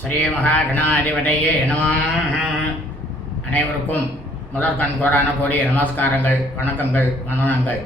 ஸ்ரீ மகாகணாதிபதியே நம அனைவருக்கும் முதற்கண் கோடான கோடி நமஸ்காரங்கள் வணக்கங்கள் வணனங்கள்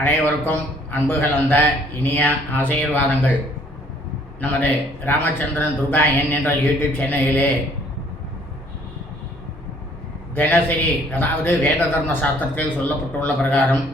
அனைவருக்கும் அன்புகள் வந்த இனிய ஆசீர்வாதங்கள். நமது ராமச்சந்திரன் துர்கா என் என்ற யூடியூப் சேனலிலே தினசரி அதாவது வேத தர்ம சாஸ்திரத்தில் சொல்லப்பட்டுள்ள பிரகாரம்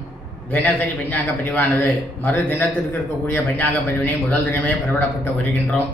தினசரி பஞ்சாங்க பிரிவானது மறு தினத்திற்கு இருக்கக்கூடிய பஞ்சாங்க பிரிவினை முதல் தினமே பெறவிடப்பட்டு வருகின்றோம்.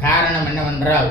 காரணம் என்னவென்றால்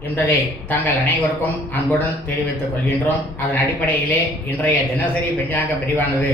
என்பதை தங்கள் அனைவருக்கும் அன்புடன் தெரிவித்துக் கொள்கின்றோம். அதன் அடிப்படையிலே இன்றைய தினசரி பஞ்சாங்க பிரிவானது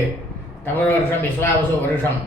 தமிழ் வருஷம் விஸ்வாவசு வருஷம்.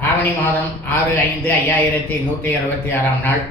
ஆவணி மாதம் ஆறு ஐந்து ஐயாயிரத்தி நூற்றி இருபத்தி ஆறாம் நாள்.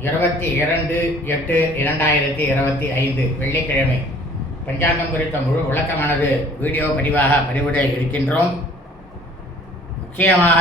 இருபத்தி இரண்டு எட்டு இரண்டாயிரத்தி இருபத்தி ஐந்து வெள்ளிக்கிழமை. பஞ்சாங்கம் குறித்த முழு விளக்கமானது வீடியோ பதிவாக பதிவிட இருக்கின்றோம். முக்கியமாக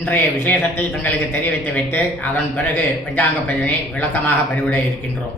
இன்றைய விசேஷத்தை தங்களுக்கு தெரிவித்துவிட்டு அதன் பிறகு பஞ்சாங்க பதிவினை விளக்கமாக பதிவிட இருக்கின்றோம்.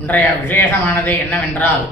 இன்றைய விசேஷமானது என்னவென்றால்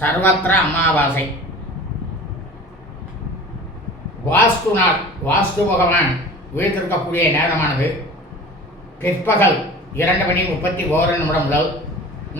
சர்வத்திர அமாவாசை. வாஸ்து நாள் வாஸ்து பகவான் வீழ்த்திருக்கக்கூடிய நேரமானது பிற்பகல் இரண்டு மணி முப்பத்தி ஓரு நிமிடம் முதல்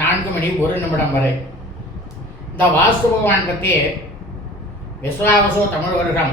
நான்கு மணி ஒரு நிமிடம் வரை. இந்த வாஸ்து பகவான் பற்றி விஸ்வாவசோ தமிழ் வருடம்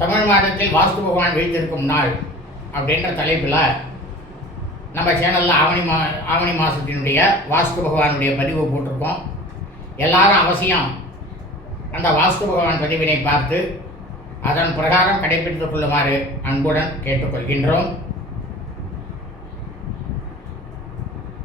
தமிழ் மாதத்தில் வாஸ்து பகவான் வைத்திருக்கும் நாள் அப்படின்ற தலைப்பில் நம்ம சேனலில் ஆவணி மா ஆவணி மாதத்தினுடைய வாஸ்து பகவானுடைய பதிவு போட்டிருக்கோம். எல்லாரும் அவசியம் அந்த வாஸ்து பகவான் பதிவினை பார்த்து அதன் பிரகாரம் கடைபிடித்துக் கொள்ளுமாறு அன்புடன் கேட்டுக்கொள்கின்றோம்.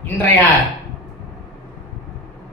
இன்றைய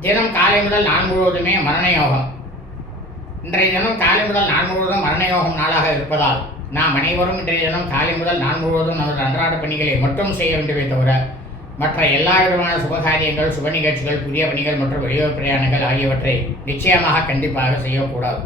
தினம் காலை முதல் நான் முழுவதுமே மரண யோகம். இன்றைய தினம் காலை முதல் நாள் முழுவதும் மரணயோகம் நாளாக இருப்பதால் நாம் அனைவரும் இன்றைய தினம் காலை முதல் நாள் முழுவதும் நமது அன்றாட பணிகளை மட்டும் செய்ய வேண்டுமே தவிர மற்ற எல்லா விதமான சுபகாரியங்கள் சுப நிகழ்ச்சிகள் புதிய பணிகள் மற்றும் வெளியூர் பிரயாணங்கள் ஆகியவற்றை நிச்சயமாக கண்டிப்பாக செய்யக்கூடாது.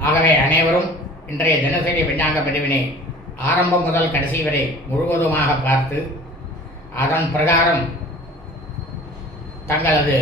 ஆகவே அனைவரும் இன்றைய தினசரி பஞ்சாங்க பதிவினை ஆரம்பம் முதல் கடைசி வரை முழுவதுமாக பார்த்து அதன் பிரகாரம் தங்களது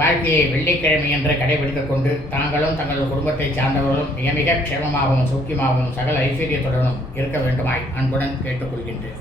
வாழ்க்கையை வெள்ளிக்கிழமை என்று கடைபிடித்துக் கொண்டு தாங்களும் தங்களது குடும்பத்தை சார்ந்தவர்களும் மிக மிக க்ஷேமமாகவும் சௌக்கியமாகவும் சகல ஐஸ்வர்யத்துடனும் இருக்க வேண்டுமாய் அன்புடன் கேட்டுக்கொள்கின்றேன்.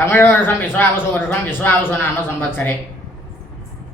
தமிழ் வருஷம் விஸ்வாவசு வருஷம் விஸ்வாவசு நாம சம்பத்சரே.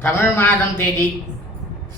தமிழ் மாதம் தேதி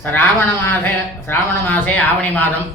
சிராவண மாத சிராவண மாசே ஆவணி மாதம்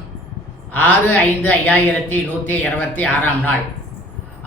ஆறு ஐந்து ஐயாயிரத்தி நூற்றி இருபத்தி ஆறாம் நாள்.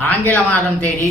ஆங்கில மாதம் தேதி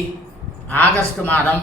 ஆகஸ்ட் மாதம்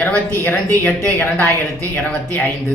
இருபத்தி இரண்டு எட்டு இரண்டாயிரத்தி இருபத்தி ஐந்து.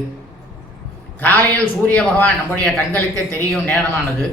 காலையில் சூரிய பகவான் நம்முடைய கண்களுக்கு தெரியும் நேரமானது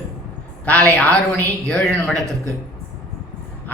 காலை ஆறு மணி ஏழு நிமிடத்திற்கு.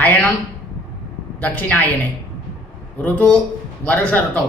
அயனம் தட்சிணாயனே ருது வருஷ ருத்தௌ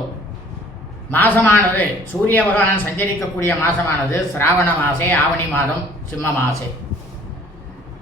மாசமானது சூரிய பகவான் சஞ்சரிக்கக்கூடிய மாசமானது சிராவண மாசே ஆவணி மாதம் சிம்ம மாசே.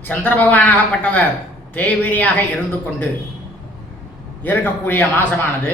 சந்திர பகவானாகப்பட்டவர் தேய்விரியாக இருந்து கொண்டு இருக்கக்கூடிய மாசமானது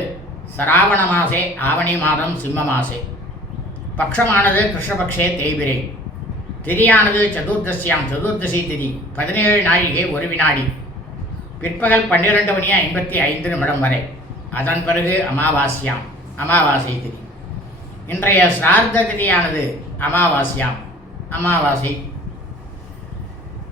சிராவண மாசே ஆவணி மாதம் சிம்ம மாசே. பக்ஷமானது கிருஷ்ணபக்ஷே தேய்பிரை. திரியானது சதுர்தசியாம் சதுர்தசி திரி பதினேழு நாழிகை ஒரு வினாடி. பிற்பகல் பன்னிரெண்டு மணி ஐம்பத்தி ஐந்து நிமிடம் வரை. அதன் பிறகு அமாவாசியாம் அமாவாசை திதி. இன்றைய சிரார்த்த திதியானது அமாவாசியாம் அமாவாசை.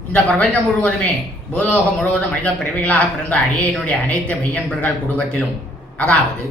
இந்த பிரபஞ்சம் முழுவதுமே பூலோகம் முழுவதும் மனித பிறவிகளாக பிறந்த அடியனுடைய அனைத்து மெய்யன்பர்கள் குடும்பத்திலும் அதாவது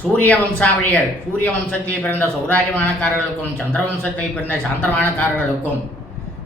சூரிய வம்சாவளிகள் சூரிய வம்சத்தில் பிறந்த சௌராஜமானக்காரர்களுக்கும் சந்திர வம்சத்தில் பிறந்த சாந்திரமானக்காரர்களுக்கும்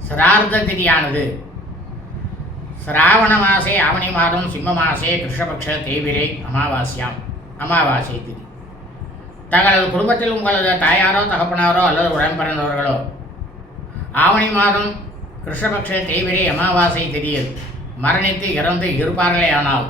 சிரார்த்த திதியானது. சிராவண மாசே ஆவணி மாதம் சிம்ம மாசே கிருஷ்ணபக்ஷ தேவிரை அமாவாசியாம் அமாவாசை திதி. தங்களது குடும்பத்தில் உங்களது தாயாரோ தகப்பனாரோ அல்லது உடன் பிறந்தவர்களோ ஆவணி மாதம் கிருஷ்ணபக்ஷ தேவிரை அமாவாசை திதியில் மரணித்து இறந்து இருப்பார்களே ஆனால்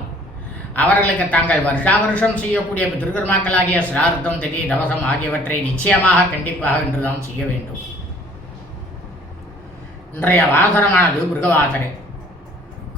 அவர்களுக்கு தாங்கள் வருஷா வருஷம் செய்யக்கூடிய திருக்கர்மாக்களாகிய சிரார்த்தம் திதி தவசம் ஆகியவற்றை நிச்சயமாக கண்டிப்பாக இன்றுதான் செய்ய வேண்டும். இன்றைய வாசனமானது மிருகவாசனை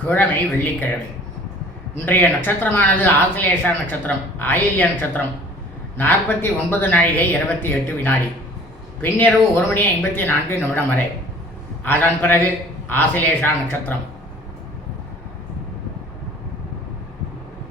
கிழமை வெள்ளிக்கிழமை. இன்றைய நட்சத்திரமானது ஆசிலேஷா நட்சத்திரம் ஆயில்ய நட்சத்திரம். நாற்பத்தி ஒன்பது நாழிகை இருபத்தி எட்டு வினாடி. பின்னிரவு ஒரு மணி ஐம்பத்தி நான்கு நிமிடம் வரை. அதன் பிறகு ஆசிலேஷா நட்சத்திரம்.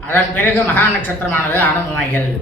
அதன் பிறகு மகா நட்சத்திரமானது ஆரம்பமாகிறது.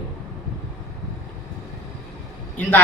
இந்த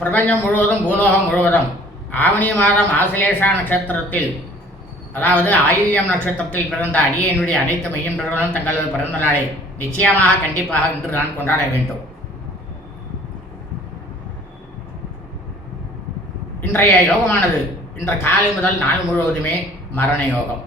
பிரபஞ்சம் முழுவதும் பூலோகம் முழுவதும் ஆவணி மாதம் ஆசிலேஷா நட்சத்திரத்தில் அதாவது ஆயுள்யம் நட்சத்திரத்தில் பிறந்த அடியனுடைய அனைத்து மையன்றர்களும் தங்களது பிறந்த நாளை நிச்சயமாக கண்டிப்பாக இன்று நான் கொண்டாட வேண்டும். இன்றைய யோகமானது இன்று காலை முதல் நாள் முழுவதுமே மரண யோகம்.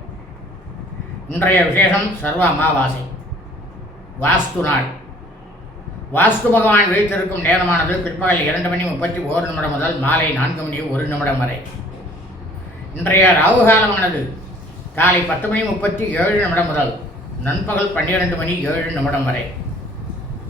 இன்றைய விசேஷம் சர்வ அமாவாசை. வாஸ்து நாள். வாஸ்து பகவான் வீழ்த்திருக்கும் நேரமானது பிற்பகல் இரண்டு மணி முப்பத்தி ஓரு நிமிடம் முதல் மாலை நான்கு மணி ஒரு நிமிடம் வரை. இன்றைய ராகு காலமானது காலை பத்து மணி முப்பத்தி ஏழு நிமிடம் முதல் நண்பகல் பன்னிரண்டு மணி ஏழு நிமிடம் வரை.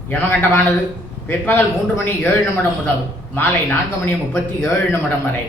யமகண்டமானது பிற்பகல் மூன்று மணி ஏழு நிமிடம் முதல் மாலை நான்கு மணி முப்பத்தி ஏழு நிமிடம் வரை.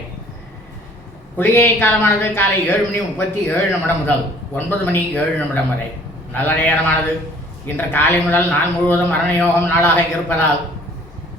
குளிகை காலமானது காலை ஏழு மணி முப்பத்தி ஏழு நிமிடம் முதல் ஒன்பது மணி ஏழு நிமிடம் வரை. நல்ல நேரமானது. இன்று காலை முதல் நாள் முழுவதும் மரணயோகம் நாளாக இருப்பதால்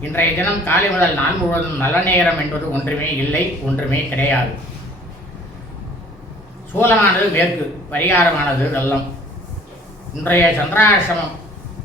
இன்றைய தினம் காலை முதல் நாள் முழுவதும் நல்ல நேரம் என்பது ஒன்றுமே இல்லை ஒன்றுமே கிடையாது. சூலமானது மேற்கு பரிகாரமானது வெள்ளம். இன்றைய சந்திராசிரமம்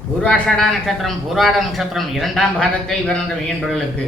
பூர்வாஷாடா நட்சத்திரம் பூராட நட்சத்திரம் இரண்டாம் பாகத்தில் பிறந்த மீன்பர்களுக்கு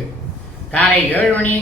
காலை ஏழு மணி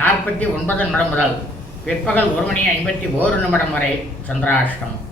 நாற்பத்தி ஒன்பது நிமிடம் முதல் பிற்பகல் ஒரு மணி ஐம்பத்தி ஓரு நிமிடம் வரை சந்திராஷ்டமம்.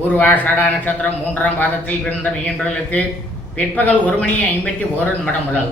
பூர்வாஷாடா நட்சத்திரம் மூன்றாம் பாதத்தில் பிறந்த மீன்பர்களுக்கு பிற்பகல் ஒரு மணி ஐம்பத்தி ஒரு நிமிடம் முதல்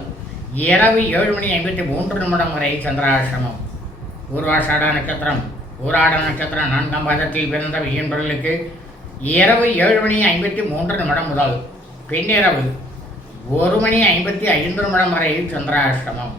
இரவு ஏழு மணி ஐம்பத்தி மூன்று நிமிடம் வரை சந்திராசிரமம். பூர்வாஷாடா நட்சத்திரம் ஊராட நட்சத்திரம் நான்காம் பாதத்தில் பிறந்த மீன்பர்களுக்கு இரவு ஏழு மணி ஐம்பத்தி மூன்று நிமிடம் முதல் பின்னிரவு ஒரு மணி ஐம்பத்தி ஐந்து நிமிடம் வரை சந்திராசிரமம்.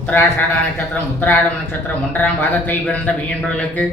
உத்தராஷாடா நட்சத்திரம் உத்தராடம் நட்சத்திரம் ஒன்றாம் பாதத்தில் பிறந்த மீன்பர்களுக்கு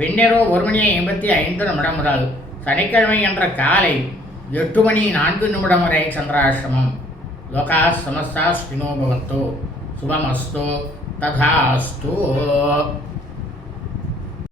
பின்னிரவு ஒரு மணி ஐம்பத்தி ஐந்து நிமிடம் முதல் சனிக்கிழமை என்ற காலை எட்டு மணி நான்கு நிமிடம் வரை சந்திராசிரமம். லோகா சமஸ்தா ஸ்பினோ பவந்தோ சுபமஸ்து. ததாஸ்து.